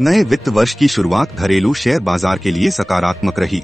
नए वित्त वर्ष की शुरुआत घरेलू शेयर बाज़ार के लिए सकारात्मक रही।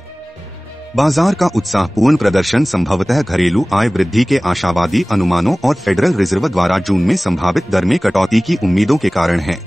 बाज़ार का उत्साहपूर्ण प्रदर्शन संभवतः घरेलू आय वृद्धि के आशावादी अनुमानों और फेडरल रिज़र्व द्वारा जून में संभावित दर में कटौती की उम्मीदों के कारण है।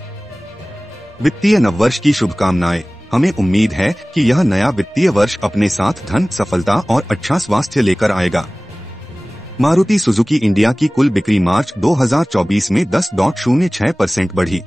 वित्तीय नववर्ष की शुभकामनाएँ। हमें उम्मीद है कि यह नया वित्तीय वर्ष अपने साथ धन, सफलता और अच्छा स्वास्थ्य लेकर आएगा। मारुति सुजुकी इंडिया की कुल बिक्री मार्च 2024 में दस डॉट शून्य छह परसेंट बढ़ी।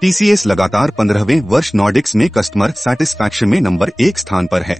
टीसीएस लगातार पंद्रहवें वर्ष नॉर्डिक्स में कस्टमर सेटिस्फैक्शन में नंबर एक स्थान पर है।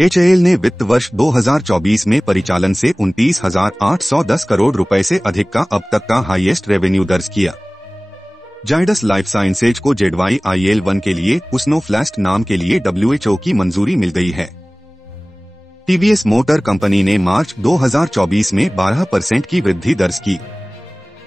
एच ने वित्त वर्ष 2024 में परिचालन से उनतीस करोड़ रुपए से अधिक का अब तक का हाईएस्ट रेवेन्यू दर्ज किया। जाइडस लाइफ साइंसेज को जेडवाई आई एल वन के लिए उसनो फ्लैस्ट नाम के लिए डब्ल्यूएचओ की मंजूरी मिल गई है। टीवीएस मोटर कंपनी ने मार्च 2024 में 12 परसेंट की वृद्धि दर्ज की।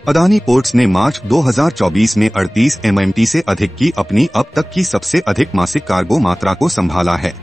अदानी पोर्ट्स ने मार्च 2024 में 38 एमएमटी से अधिक की अपनी अब तक की सबसे अधिक मासिक कार्गो मात्रा को संभाला है।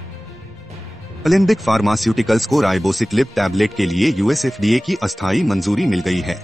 ओलंबिक फार्मास्यूटिकल्स को राइबोसिक्लिप टैबलेट के लिए यूएसएफडीए की अस्थायी मंजूरी मिल गई है।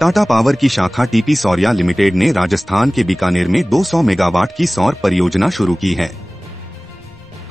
टाटा पावर की शाखा टीपी सौर्या लिमिटेड ने राजस्थान के बीकानेर में 200 मेगावाट की सौर परियोजना शुरू की है।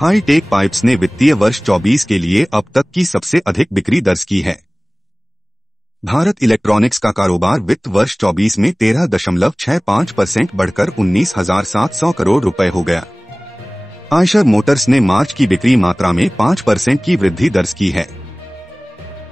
हाई टेक पाइप्स ने वित्तीय वर्ष 24 के लिए अब तक की सबसे अधिक बिक्री दर्ज की है। भारत इलेक्ट्रॉनिक्स का कारोबार वित्त वर्ष 24 में तेरह दशमलव छह पाँच परसेंट बढ़कर उन्नीस हज़ार सात सौ करोड़ रुपए हो गया। आयशर मोटर्स ने मार्च की बिक्री मात्रा में पाँच परसेंट की वृद्धि दर्ज की है।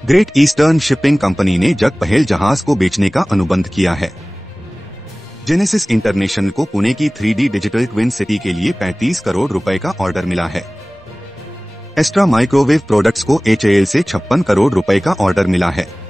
ग्रेट ईस्टर्न शिपिंग कंपनी ने जग पहल जहाज़ को बेचने का अनुबंध किया है। जेनेसिस इंटरनेशनल को पुणे की थ्री डिजिटल ट्विन सिटी के लिए 35 करोड़ रुपए का ऑर्डर मिला है। एस्ट्रा माइक्रोवेव प्रोडक्ट्स को एच से छप्पन करोड़ रुपए का ऑर्डर मिला है।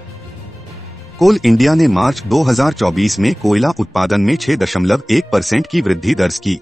कोल इंडिया ने मार्च 2024 में कोयला उत्पादन में 6.1 परसेंट की वृद्धि दर्ज की।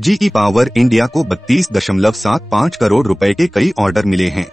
जीई पावर इंडिया को बत्तीस दशमलव सात पाँच करोड़ रुपए के कई ऑर्डर मिले हैं।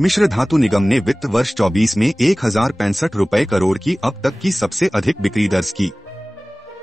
मिश्र धातु निगम ने वित्त वर्ष 24 में एक हज़ार पैंसठ रूपए करोड़ की अब तक की सबसे अधिक बिक्री दर्ज की।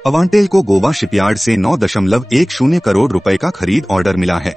अवांटेल को गोवा शिपयार्ड से नौ दशमलव एक शून्य करोड़ रुपए का खरीद ऑर्डर मिला है।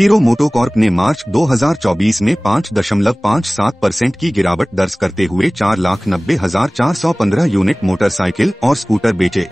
हीरो मोटोकॉर्प ने मार्च 2024 में पाँच दशमलव पाँच सात परसेंट की गिरावट दर्ज करते हुए चार लाख नब्बे हज़ार चार सौ पंद्रह यूनिट मोटरसाइकिल और स्कूटर बेचे।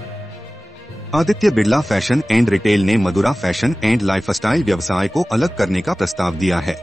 Aditya Birla fashion and retail ने मदुरा फ़ैशन एंड लाइफस्टाइल व्यवसाय को अलग करने का प्रस्ताव दिया है।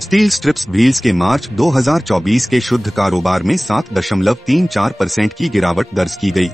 स्टील स्ट्रिप्स व्हील्स के मार्च 2024 के शुद्ध कारोबार में सात दशमलव तीन चार परसेंट की गिरावट दर्ज की गई।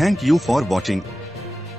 Thank you for watching.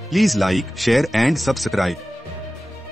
Please like, share and subscribe.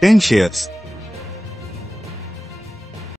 10 shares.